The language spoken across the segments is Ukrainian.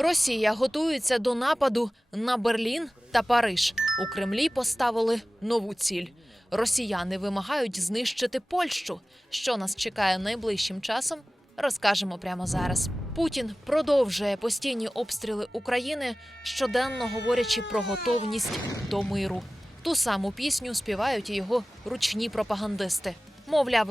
Росія готується до нападу на Берлін та Париж. У Кремлі поставили нову ціль. Росіяни вимагають знищити Польщу. Що нас чекає найближчим часом, розкажемо прямо зараз. Путін продовжує постійні обстріли України, щоденно говорячи про готовність до миру. Ту саму пісню співають його ручні пропагандисти. Мовляв,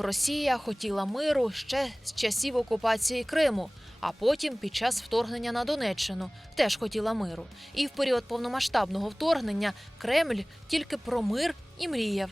Росія хотіла миру ще з часів окупації Криму, а потім під час вторгнення на Донеччину теж хотіла миру. І в період повномасштабного вторгнення Кремль тільки про мир і мріяв.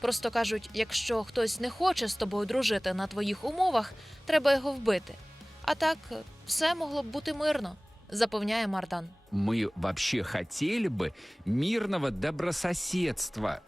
Просто кажуть, якщо хтось не хоче з тобою дружити на твоїх умовах, треба його вбити. А так все могло б бути мирно, запевняє Мардан. Мы вообще хотели бы мирного добрососедства.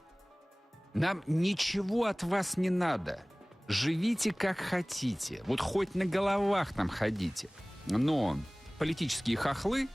Нам ничего от вас не надо Живите как хотите. Вот хоть на головах там ходите. Но политические хохлы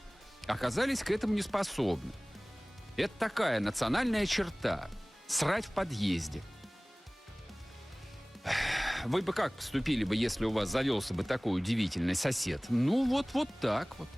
оказались к этому не способны. Это такая национальная черта. Срать в подъезде. Вы бы как поступили бы, если у вас завелся бы такой удивительный сосед? Ну, вот, вот так вот.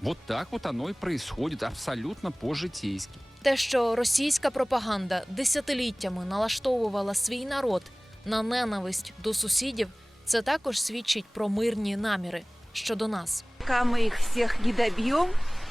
Вот так вот оно и происходит, абсолютно по-житейски. Те, що російська пропаганда десятиліттями налаштовувала свій народ на ненависть до сусідів, це також свідчить про мирні наміри щодо нас. Пока мы их всех не добьем,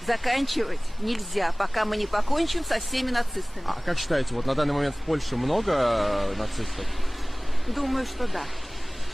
заканчивать нельзя, пока мы не покончим со всеми нацистами. А как считаете, вот на данный момент в Польше много э, нацистов? Думаю, что да.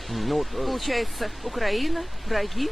М, Ну, э, Получается, Украина – враги,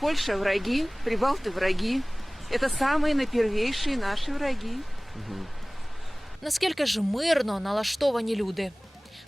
Польша – враги, Прибалты – враги. Это самые напервейшие наши враги. Наскільки ж мирно налаштовані люди?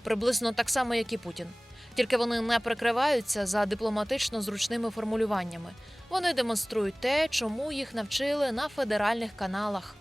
Приблизно так само, як і Путін. Тільки вони не прикриваються за дипломатично зручними формулюваннями. Вони демонструють те, чому їх навчили на федеральних каналах.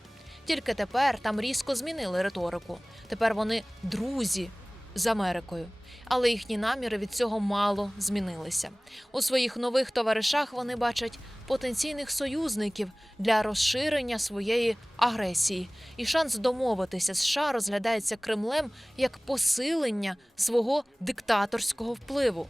Тільки тепер там різко змінили риторику. Тепер вони друзі з Америкою. Але їхні наміри від цього мало змінилися. У своїх нових товаришах вони бачать потенційних союзників для розширення своєї агресії. І шанс домовитися з США розглядається Кремлем як посилення свого диктаторського впливу.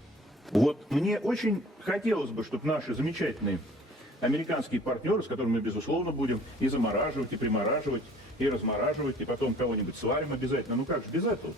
Вот мне очень хотелось бы, чтобы наши замечательные американские партнеры, с которыми мы, безусловно, будем и замораживать, и примораживать, и размораживать, и потом кого-нибудь сварим обязательно. Ну как же без этого?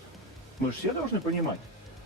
Мы же все должны понимать,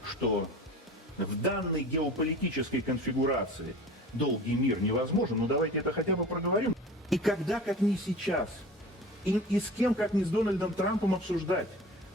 что в данной геополитической конфигурации долгий мир невозможен. Ну давайте это хотя бы проговорим. И когда, как не сейчас, и, и с кем, как не с Дональдом Трампом обсуждать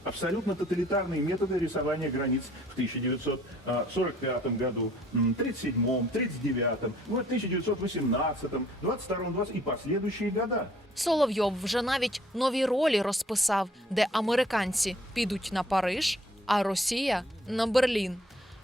абсолютно тоталитарные методы рисования границ в 1945 году, м, 37, 39, вот 1918, 22, 20 и последующие года. Соловйов вже навіть нові ролі розписав, де американці підуть на Париж, а Росія на Берлін.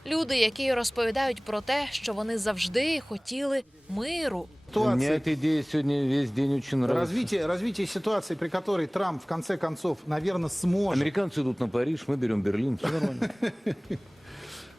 Люди, які розповідають про те, що вони завжди хотіли миру. Мне ситуации, эта идея сегодня весь день очень нравится. развитие, развитие ситуации, при которой Трамп в конце концов, наверное, сможет. Американцы идут на Париж, мы берем Берлин. Все нормально.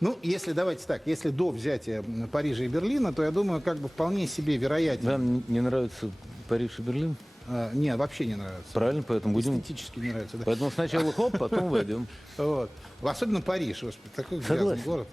Ну, если давайте так, если до взятия м, Парижа и Берлина, то я думаю, как бы вполне себе вероятен. Вам не нравится Париж и Берлин? А, нет, вообще не нравится. Правильно, поэтому будем... Эстетически не нравится. Да. Поэтому сначала хоп, потом войдем. Вот. Особенно Париж, господи, такой грязный Согласен. город.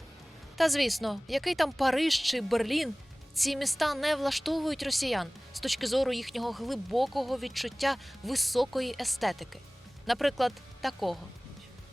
Та звісно, який там Париж чи Берлін, ці міста не влаштовують росіян з точки зору їхнього глибокого відчуття високої естетики. Наприклад, такого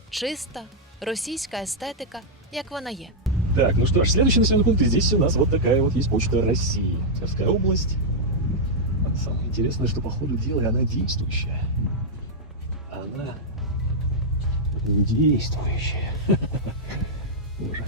чиста російська естетика, як вона є. Так, ну что ж, следующий населенный пункт. И здесь у нас вот такая вот есть почта России. Тверская область. А Самое интересное, что по ходу дела она действующая. Она действующая. Боже.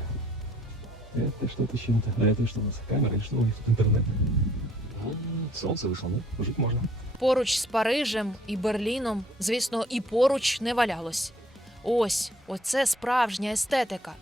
Это что-то с чем-то. А это что у нас? Камера или что у них тут интернет? Ну, Солнце вышло, ну, жить можно. Поруч з Парижем і Берліном, звісно, і поруч не валялось. Ось, оце справжня естетика.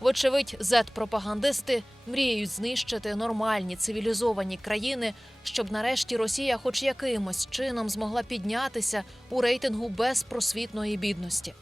Вочевидь, зет-пропагандисти мріють знищити нормальні цивілізовані країни, щоб нарешті Росія хоч якимось чином змогла піднятися у рейтингу безпросвітної бідності.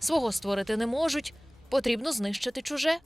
Свого створити не можуть, потрібно знищити чуже.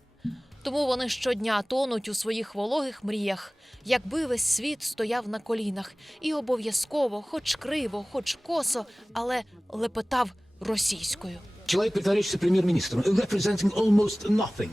Тому вони щодня тонуть у своїх вологих мріях, якби весь світ стояв на колінах і обов'язково, хоч криво, хоч косо, але лепетав російською. Человек, притворяющийся премьер-министром, representing almost nothing,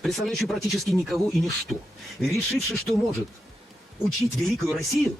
представляющий практически никого и ничто, решивший, что может учить великую Россию?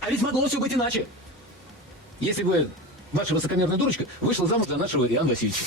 А ведь могло все быть иначе. Если бы ваша высокомерная дурочка вышла замуж за нашего Иоанна Васильевича.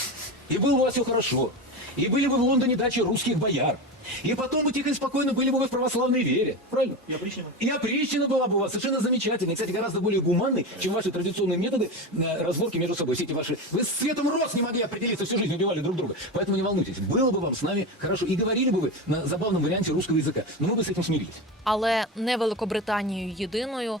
И было у вас все хорошо. И были бы в Лондоне дачи русских бояр. И потом бы тихо и спокойно были бы вы в православной вере. Правильно? И опричнина. И опричнина была бы у вас совершенно замечательной. Кстати, гораздо более гуманной, чем ваши традиционные методы э, разборки между собой. Все эти ваши... Вы с цветом роз не могли определиться, всю жизнь убивали друг друга. Поэтому не волнуйтесь. Было бы вам с нами хорошо. И говорили бы вы на забавном варианте русского языка. Но мы бы с этим смирились. Але не Великобританією єдиною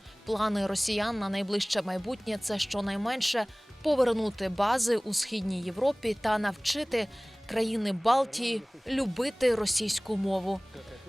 плани росіян на найближче майбутнє це щонайменше повернути бази у східній Європі та навчити країни Балтії любити російську мову.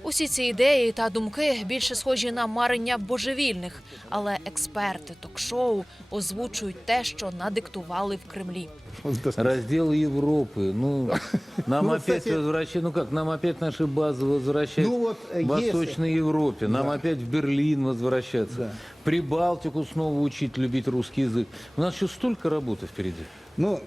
Усі ці ідеї та думки більше схожі на марення божевільних, але експерти ток-шоу озвучують те, що надиктували в Кремлі. Вот это Раздел Европы. Ну, нам Ну, опять кстати- возвращать, ну как, нам опять наши базы возвращать Ну вот, э, в Восточной Европе, нам опять в Берлин возвращаться, Да. Прибалтику снова учить любить русский язык. У нас еще столько работы впереди. Ну,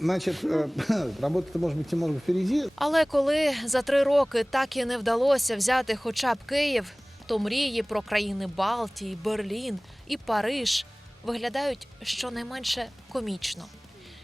значит, э, работа-то может быть немного впереди. Але коли за три роки так і не вдалося взяти хоча б Київ, то мрії про країни Балтії, Берлін і Париж виглядають щонайменше комічно.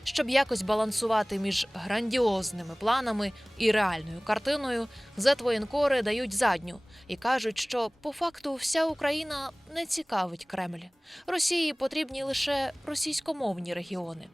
Щоб якось балансувати між грандіозними планами і реальною картиною, зетвоєнкори дають задню і кажуть, що по факту вся Україна не цікавить Кремль. Росії потрібні лише російськомовні регіони.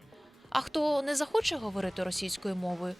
А хто не захоче говорити російською мовою,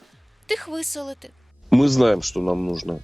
тих виселити. Мы знаем, что нам нужно.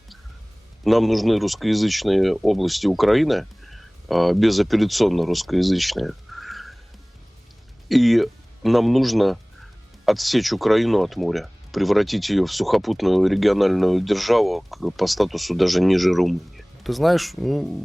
Нам нужны русскоязычные области Украины, а, безапелляционно русскоязычные. И нам нужно отсечь Украину от моря, превратить ее в сухопутную региональную державу по статусу даже ниже Румынии. Ты знаешь, ну,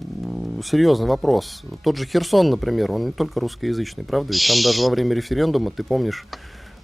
серьезный вопрос. Тот же Херсон, например, он не только русскоязычный, правда? Ведь там даже во время референдума, ты помнишь,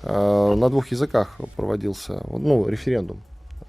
на двух языках проводился, ну, референдум.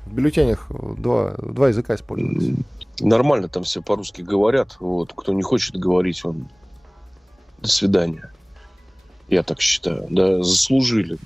В бюллетенях два, два языка использовались. Нормально там все по-русски говорят. Вот. Кто не хочет говорить, он до свидания. Я так считаю. Да, заслужили.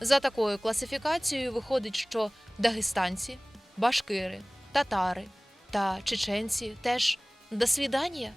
За такою класифікацією виходить, що дагестанці, башкири, татари та чеченці теж до свідання.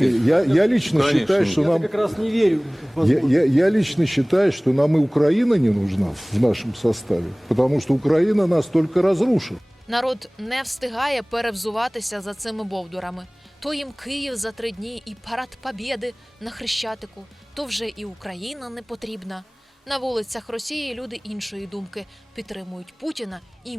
Я, я лично Конечно. считаю, что нам... как раз не верю. Я, я- я лично считаю, что нам и Украина не нужна в нашем составе, потому что Украина нас только разрушит. Народ не встигає перевзуватися за цими бовдурами. То їм Київ за три дні і парад Побєди на Хрещатику, то вже і Україна не потрібна. На вулицях Росії люди іншої думки підтримують Путіна і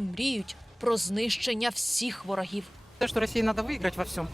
мріють про знищення всіх ворогів. То, что России надо выиграть во всем.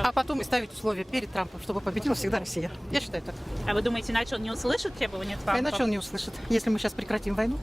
А потом и ставить условия перед Трампом, чтобы победила всегда Россия. Я считаю так. А вы думаете, иначе он не услышит требования А Трампа? иначе он не услышит. Если мы сейчас прекратим войну,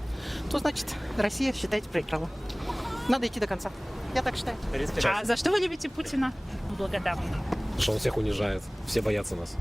то значит Россия, считайте, проиграла. Надо идти до конца. Я так считаю. А за что вы любите Путина? Благодарны. Что он всех унижает, все боятся нас.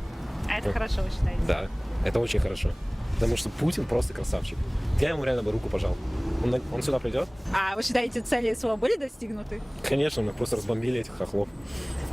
А это хорошо, вы считаете? Да, это очень хорошо. Потому что Путин просто красавчик. Я ему реально бы руку пожал. Он, на- он сюда придет? А вы считаете, цели СВО были достигнуты? Конечно, мы просто разбомбили этих хохлов.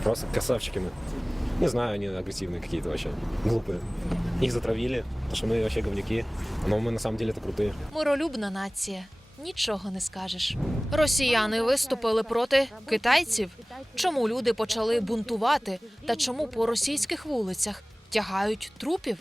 Просто красавчики мы. Не знаю, они агрессивные какие-то вообще, глупые. Их затравили, потому что мы вообще говнюки. Но мы на самом деле это крутые. Миролюбна нація. Нічого не скажеш. Росіяни виступили проти китайців. Чому люди почали бунтувати та чому по російських вулицях тягають трупів?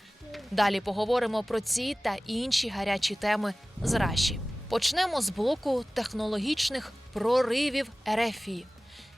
Далі поговоримо про ці та інші гарячі теми з Раші. Почнемо з блоку технологічних проривів Ерефії.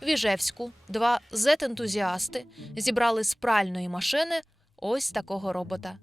В Іжевську два зет-ентузіасти зібрали з пральної машини ось такого робота.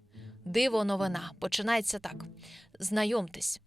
Диво новина починається так. Знайомтесь,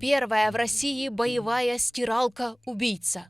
Первая в Росії бойова стиралка-убійця.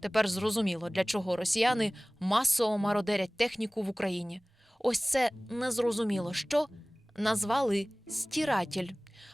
Тепер зрозуміло, для чого росіяни масово мародерять техніку в Україні. Ось це незрозуміло, що назвали стиратель.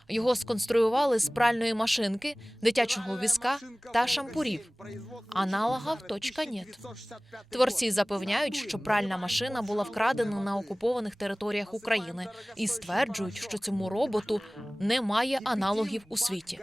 Його сконструювали з пральної машинки, дитячого візка та шампурів. Аналогів точка нет. Творці запевняють, що пральна машина була вкрадена на окупованих територіях України і стверджують, що цьому роботу немає аналогів у світі.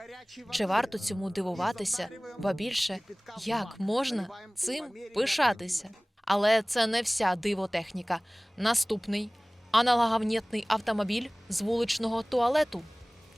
Чи варто цьому дивуватися? Ба більше, як можна цим пишатися? Але це не вся дивотехніка. Наступний аналоговнєтний автомобіль з вуличного туалету.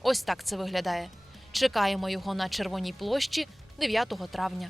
Ось так це виглядає. Чекаємо його на Червоній площі 9 травня.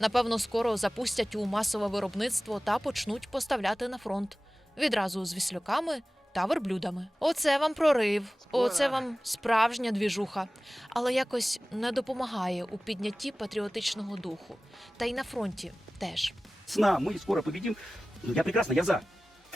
Напевно, скоро запустять у масове виробництво та почнуть поставляти на фронт відразу з віслюками та верблюдами. Оце вам прорив, оце вам справжня двіжуха. Але якось не допомагає у піднятті патріотичного духу. Та й на фронті теж. Сна, мы скоро победим. Ну, Я прекрасно, я за.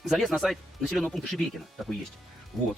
Залез на сайт населенного пункта Шебекина, такой есть. Вот.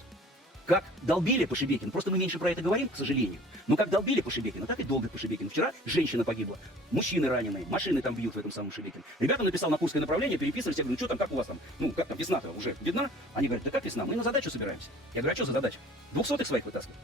Как долбили по Шебекину, просто мы меньше про это говорим, к сожалению. Но как долбили по Шебекину, так и долбят по Шебекину. Вчера женщина погибла, мужчины раненые, машины там бьют в этом самом Шебекине. Ребята написал на Курское направление, переписывались, я говорю, ну что там, как у вас там? Ну, как там, весна-то уже видна? Они говорят, да как весна, мы на задачу собираемся. Я говорю, а что за задача? Двухсотых своих вытаскивать.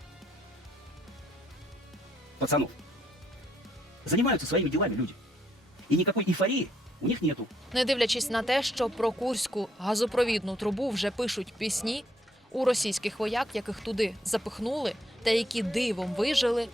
Пацанов. Занимаются своими делами люди. И никакой эйфории у них нету. Не дивлячись на те, що про курську газопровідну трубу вже пишуть пісні, у російських вояк, яких туди запихнули, та які дивом вижили,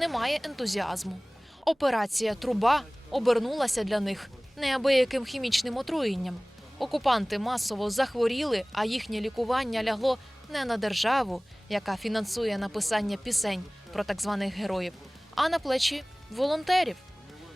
немає ентузіазму. Операція Труба обернулася для них неабияким хімічним отруєнням. Окупанти масово захворіли, а їхнє лікування лягло не на державу, яка фінансує написання пісень про так званих героїв, а на плечі волонтерів.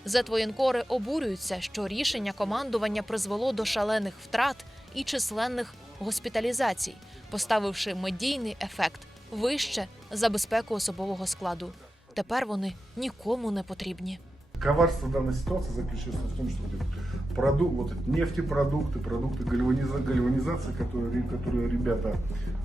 Зетвоєнкори обурюються, що рішення командування призвело до шалених втрат і численних госпіталізацій, поставивши медійний ефект вище за безпеку особового складу. Тепер вони нікому не потрібні. Коварство данной ситуации заключается в том, что вот эти проду- вот эти нефтепродукты, продукты гальваниза- гальванизации, которые, которые ребята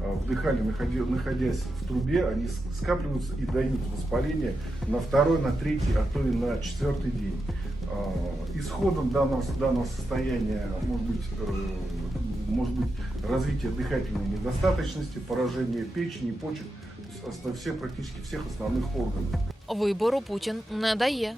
а, вдыхали, находи- находясь в трубе, они с- скапливаются и дают воспаление на второй, на третий, а то и на четвертый день. А, Исходом данного, данного состояния может быть, э, может быть развитие дыхательной недостаточности, поражение печени, почек, то есть оста- всех, практически всех основных органов. Вибору Путін не дає.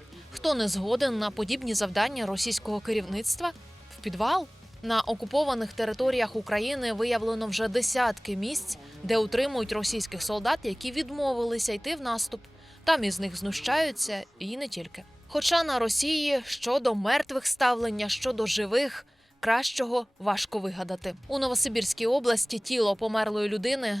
Хто не згоден на подібні завдання російського керівництва? В підвал на окупованих територіях України виявлено вже десятки місць, де утримують російських солдат, які відмовилися йти в наступ. Там із них знущаються і не тільки. Хоча на Росії щодо мертвих ставлення, щодо живих. Кращого важко вигадати у Новосибірській області. Тіло померлої людини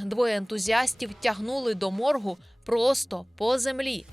двоє ентузіастів тягнули до моргу просто по землі.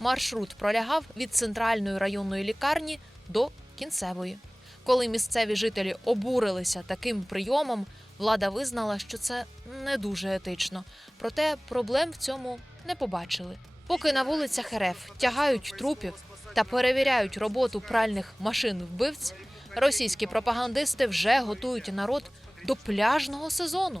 Маршрут пролягав від центральної районної лікарні до кінцевої. Коли місцеві жителі обурилися таким прийомом, влада визнала, що це не дуже етично. Проте проблем в цьому не побачили. Поки на вулицях РФ тягають трупів та перевіряють роботу пральних машин вбивць, російські пропагандисти вже готують народ до пляжного сезону.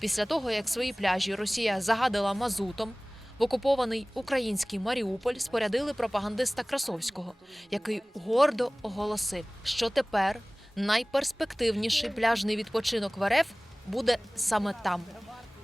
Після того, як свої пляжі Росія загадила мазутом, в окупований український Маріуполь спорядили пропагандиста Красовського, який гордо оголосив, що тепер найперспективніший пляжний відпочинок в РФ буде саме там,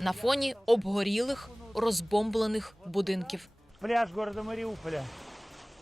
на фоні обгорілих розбомблених будинків. пляж города Мариуполя.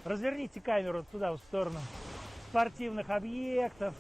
Разверните камеру туда, в сторону спортивных объектов.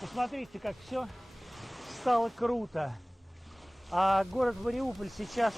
Посмотрите, как все стало круто. А город Мариуполь сейчас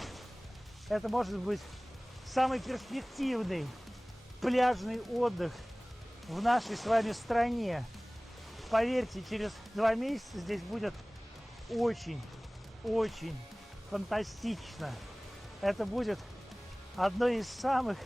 это может быть самый перспективный пляжный отдых в нашей с вами стране. Поверьте, через два месяца здесь будет очень, очень фантастично. Это будет одно из самых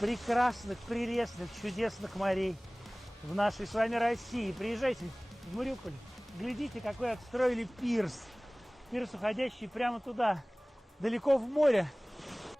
прекрасных, прелестных, чудесных морей в нашей с вами России. Приезжайте в Мариуполь, глядите, какой отстроили пирс. Пирс, уходящий прямо туда, далеко в море.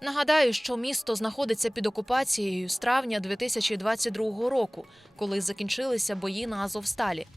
Нагадаю, що місто знаходиться під окупацією з травня 2022 року, коли закінчилися бої на Азовсталі.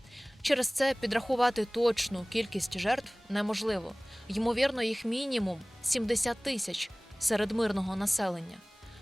Через це підрахувати точну кількість жертв неможливо. Ймовірно, їх мінімум 70 тисяч серед мирного населення.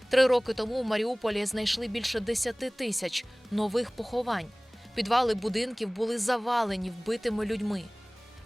Три роки тому в Маріуполі знайшли більше 10 тисяч нових поховань. Підвали будинків були завалені вбитими людьми.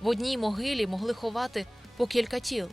В одній могилі могли ховати по кілька тіл.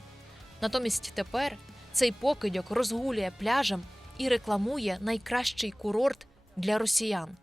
Натомість тепер цей покидьок розгулює пляжем і рекламує найкращий курорт для росіян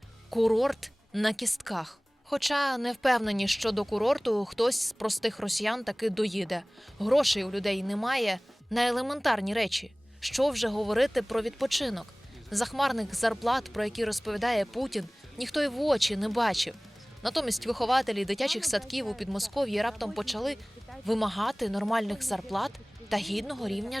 курорт на кістках. Хоча не впевнені, що до курорту хтось з простих росіян таки доїде. Грошей у людей немає на елементарні речі. Що вже говорити про відпочинок? Захмарних зарплат, про які розповідає Путін, ніхто й в очі не бачив. Натомість вихователі дитячих садків у Підмосков'ї раптом почали вимагати нормальних зарплат та гідного рівня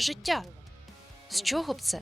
життя. З чого б це?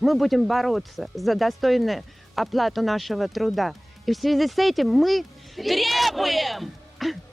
мы будем бороться за достойную оплату нашего труда. И в связи с этим мы Требуем!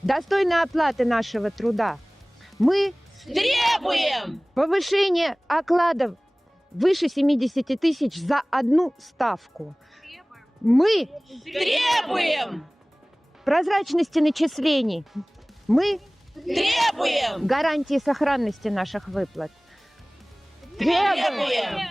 достойной оплаты нашего труда. Мы Требуем! повышение окладов выше 70 тысяч за одну ставку. Мы Требуем! прозрачности начислений. Мы Требуем! гарантии сохранности наших выплат. Требуем!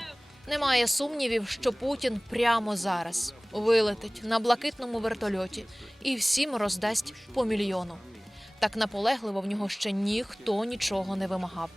Немає сумнівів, що Путін прямо зараз вилетить на блакитному вертольоті і всім роздасть по мільйону. Так наполегливо в нього ще ніхто нічого не вимагав.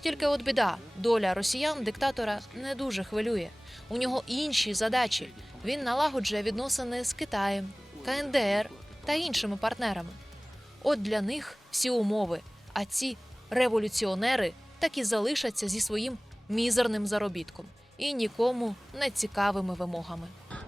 Тільки от біда, доля росіян диктатора не дуже хвилює. У нього інші задачі. Він налагоджує відносини з Китаєм, КНДР та іншими партнерами. От для них всі умови, а ці революціонери так і залишаться зі своїм мізерним заробітком і нікому не цікавими вимогами.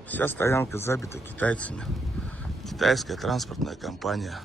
Вся стоянка забита китайцами. Китайская транспортная компания.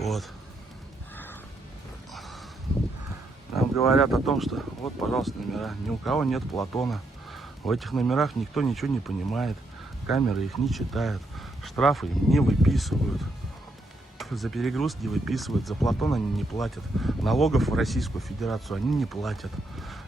Вот. Нам говорят о том, что вот, пожалуйста, номера. Ни у кого нет Платона. В этих номерах никто ничего не понимает. Камеры их не читают. Штрафы им не выписывают. За перегруз не выписывают. За Платон они не платят. Налогов в Российскую Федерацию они не платят.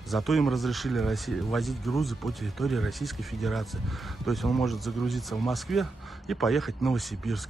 Зато им разрешили Росси- возить грузы по территории Российской Федерации. То есть он может загрузиться в Москве и поехать в Новосибирск.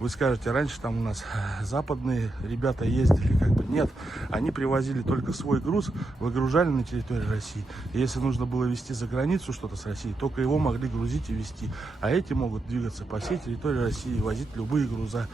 Вы скажете, раньше там у нас э, западные ребята ездили, как бы нет. Они привозили только свой груз, выгружали на территории России. И если нужно было везти за границу что-то с Россией, только его могли грузить и везти. А эти могут двигаться по всей территории России и возить любые груза.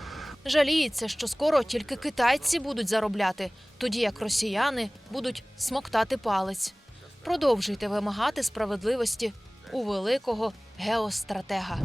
Жаліється, що скоро тільки китайці будуть заробляти, тоді як росіяни будуть смоктати палець. Продовжуйте вимагати справедливості у великого геостратега.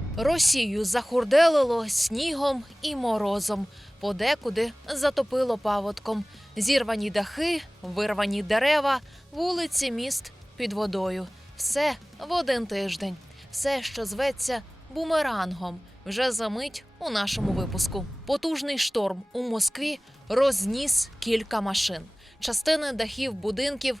Росію захурделило снігом і морозом, подекуди затопило паводком. Зірвані дахи, вирвані дерева, вулиці міст під водою. Все в один тиждень. Все, що зветься бумерангом, вже за мить у нашому випуску. Потужний шторм у Москві розніс кілька машин. Частини дахів будинків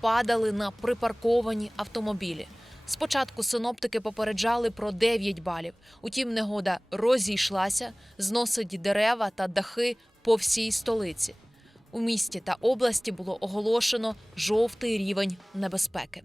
падали на припарковані автомобілі. Спочатку синоптики попереджали про 9 балів. Утім, негода розійшлася, зносить дерева та дахи по всій столиці. У місті та області було оголошено жовтий рівень небезпеки.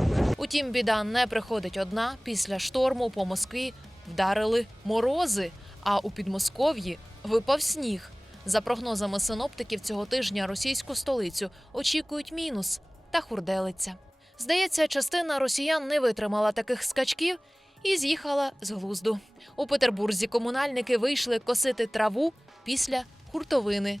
Утім, біда не приходить одна. Після шторму по Москві вдарили морози, а у Підмосков'ї випав сніг. За прогнозами синоптиків, цього тижня російську столицю очікують мінус та хурделиця. Здається, частина росіян не витримала таких скачків і з'їхала з глузду. У Петербурзі комунальники вийшли косити траву після хуртовини.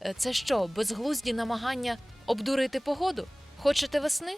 Е, Це що, безглузді намагання обдурити погоду? Хочете весни?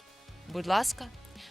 Будь ласка,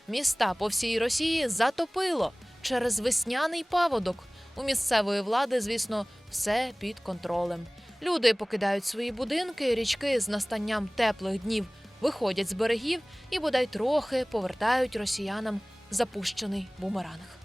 міста по всій Росії затопило через весняний паводок. У місцевої влади, звісно, все під контролем. Люди покидають свої будинки, річки з настанням теплих днів виходять з берегів і бодай трохи повертають росіянам запущений бумеранг.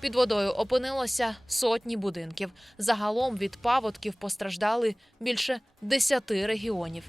Під водою опинилося сотні будинків. Загалом від паводків постраждали більше десяти регіонів.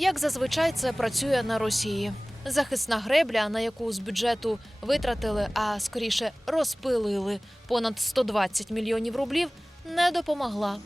Як зазвичай це працює на Росії. Захисна гребля, на яку з бюджету витратили, а скоріше розпилили понад 120 мільйонів рублів, не допомогла.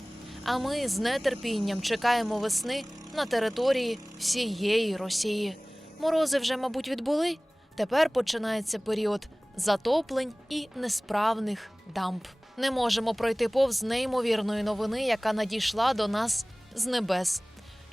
А ми з нетерпінням чекаємо весни на території всієї Росії. Морози вже, мабуть, відбули. Тепер починається період затоплень і несправних дамб. Не можемо пройти повз неймовірної новини, яка надійшла до нас з небес.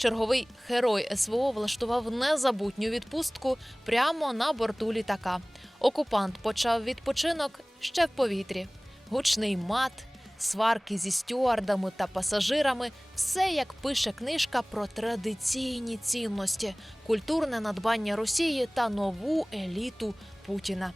Черговий герой СВО влаштував незабутню відпустку прямо на борту літака. Окупант почав відпочинок ще в повітрі. Гучний мат, сварки зі стюардами та пасажирами все як пише книжка про традиційні цінності, культурне надбання Росії та нову еліту Путіна.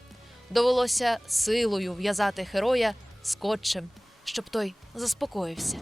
Довелося силою в'язати героя скотчем, щоб той заспокоївся.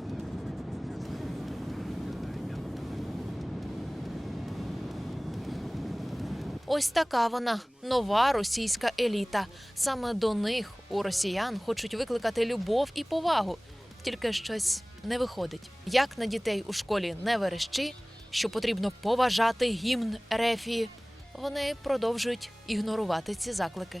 Ось така вона нова російська еліта. Саме до них у росіян хочуть викликати любов і повагу. Тільки щось не виходить. Як на дітей у школі не верещи, що потрібно поважати гімн Рефії, вони продовжують ігнорувати ці заклики.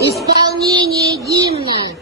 Исполнение гимна.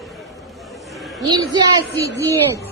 Нельзя сидеть.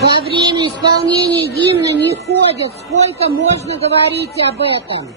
Во время исполнения гимна не ходят. Сколько можно говорить об этом?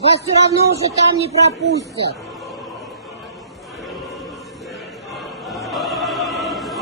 Вас все равно уже там не пропустят.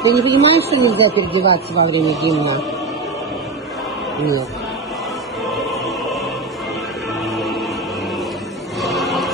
Ты не понимаешь, что нельзя переодеваться во время гимна? Нет.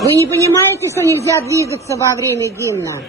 Вы не понимаете, что нельзя двигаться во время гимна?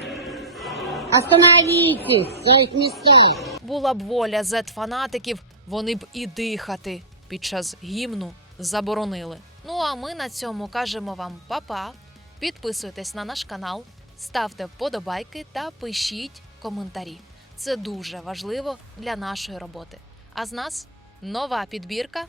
Остановитесь в своих местах. Була б воля зет-фанатиків, вони б і дихати під час гімну заборонили. Ну а ми на цьому кажемо вам па-па. Підписуйтесь на наш канал, ставте вподобайки та пишіть коментарі. Це дуже важливо для нашої роботи. А з нас нова підбірка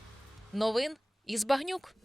новин із багнюк.